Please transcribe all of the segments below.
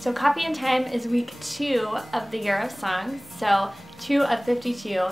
So Coffee and Time is week two of the Year of Songs, so two of 52.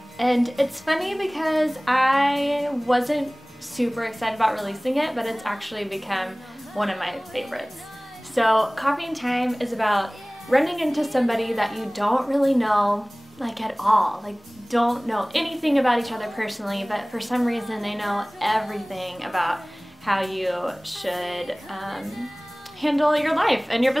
And it's funny because I wasn't super excited about releasing it, but it's actually become one of my favorites. So Coffee and Time is about running into somebody that you don't really know like at all, like don't know anything about each other personally, but for some reason they know everything about how you should um, handle your life and your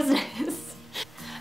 business.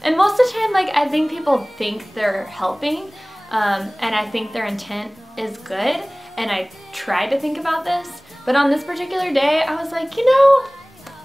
and most of the time, like, I think people think they're helping, um, and I think their intent is good, and I try to think about this, but on this particular day, I was like, you know,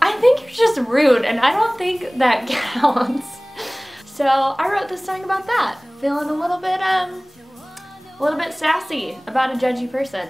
I think you're just rude, and I don't think that counts. so I wrote this song about that, feeling a little bit, um, a little bit sassy about a judgy person.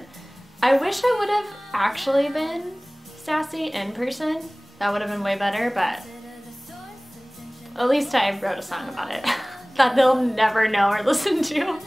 I wish I would have actually been sassy in person that would have been way better, but at least I wrote a song about it that they'll never know or listen to.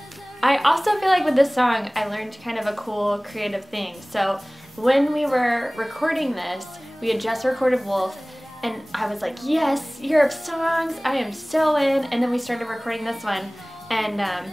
I also feel like with this song, I learned kind of a cool creative thing. So when we were recording this, we had just recorded Wolf, and I was like, yes, of Songs, I am so in. And then we started recording this one, and um,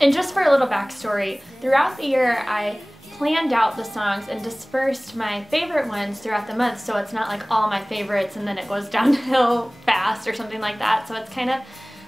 and just for a little backstory, throughout the year, I planned out the songs and dispersed my favorite ones throughout the month so it's not like all my favorites and then it goes downhill fast or something like that. So it's kind of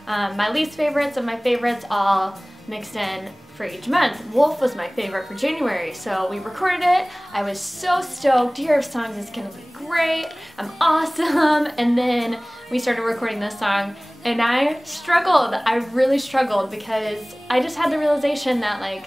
um, my least favorites and my favorites all mixed in for each month. Wolf was my favorite for January, so we recorded it. I was so stoked. Year of Songs is gonna be great. I'm awesome. And then we started recording this song and I struggled. I really struggled because I just had the realization that like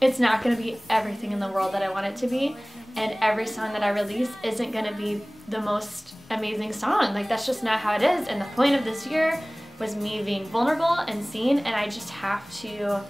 it's not going to be everything in the world that I want it to be, and every song that I release isn't going to be the most amazing song. Like, that's just not how it is. And the point of this year was me being vulnerable and seen, and I just have to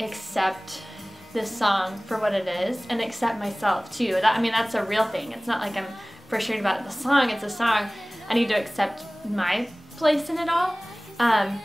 accept this song for what it is and accept myself too. That I mean, that's a real thing. It's not like I'm frustrated about the song, it's a song. I need to accept my place in it all. Um,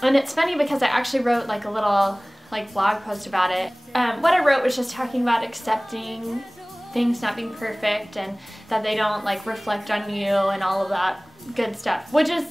and it's funny because I actually wrote like a little like blog post about it. Um, what I wrote was just talking about accepting things not being perfect and that they don't like reflect on you and all of that good stuff, which is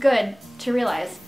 good to realize.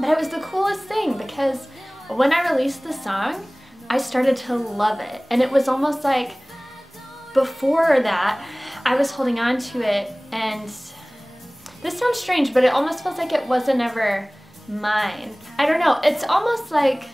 But it was the coolest thing because when I released the song, I started to love it. And it was almost like before that, I was holding on to it and this sounds strange, but it almost feels like it wasn't ever mine. I don't know, it's almost like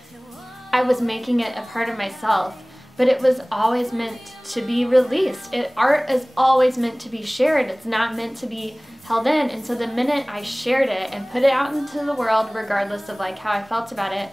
I was making it a part of myself, but it was always meant to be released. It, art is always meant to be shared. It's not meant to be held in. And so the minute I shared it and put it out into the world, regardless of like how I felt about it,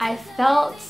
I felt,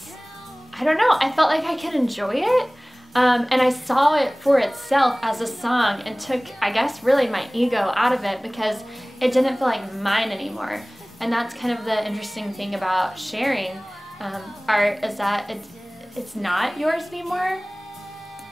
I don't know, I felt like I could enjoy it. Um, and I saw it for itself as a song and took, I guess, really my ego out of it because it didn't feel like mine anymore. And that's kind of the interesting thing about sharing um, art is that it's, it's not yours anymore.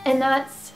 And that's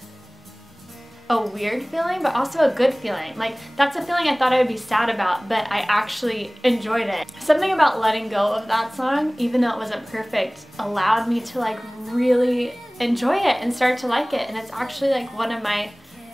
a weird feeling, but also a good feeling. Like, that's a feeling I thought I would be sad about, but I actually enjoyed it. Something about letting go of that song, even though it wasn't perfect, allowed me to like really enjoy it and start to like it. And it's actually like one of my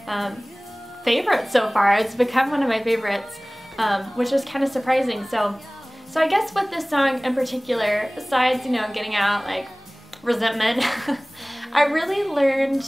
um, favorites so far. It's become one of my favorites, um, which is kind of surprising. So so I guess with this song in particular, besides, you know, getting out like resentment, I really learned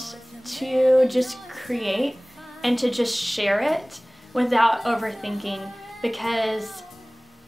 to just create and to just share it without overthinking because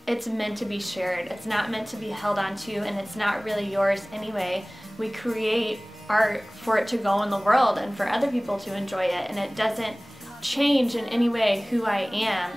it's meant to be shared. It's not meant to be held onto and it's not really yours anyway. We create art for it to go in the world and for other people to enjoy it and it doesn't change in any way who I am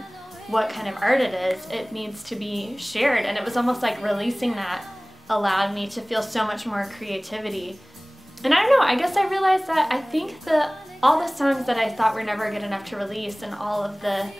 what kind of art it is, it needs to be shared. And it was almost like releasing that allowed me to feel so much more creativity. And I don't know, I guess I realized that I think the all the songs that I thought were never good enough to release and all of the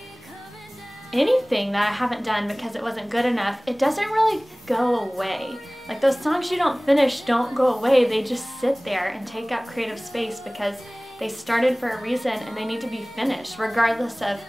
anything that I haven't done because it wasn't good enough, it doesn't really go away. Like those songs you don't finish don't go away, they just sit there and take up creative space because they started for a reason and they need to be finished regardless of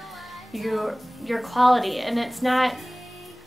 your your quality and it's not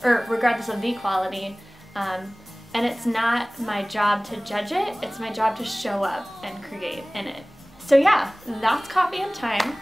or regardless of the quality um, and it's not my job to judge it it's my job to show up and create in it so yeah that's coffee and time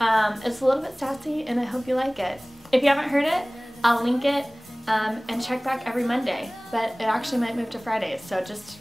um, it's a little bit sassy and I hope you like it if you haven't heard it I'll link it um, and check back every Monday. But it actually might move to Fridays, so just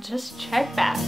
just check back.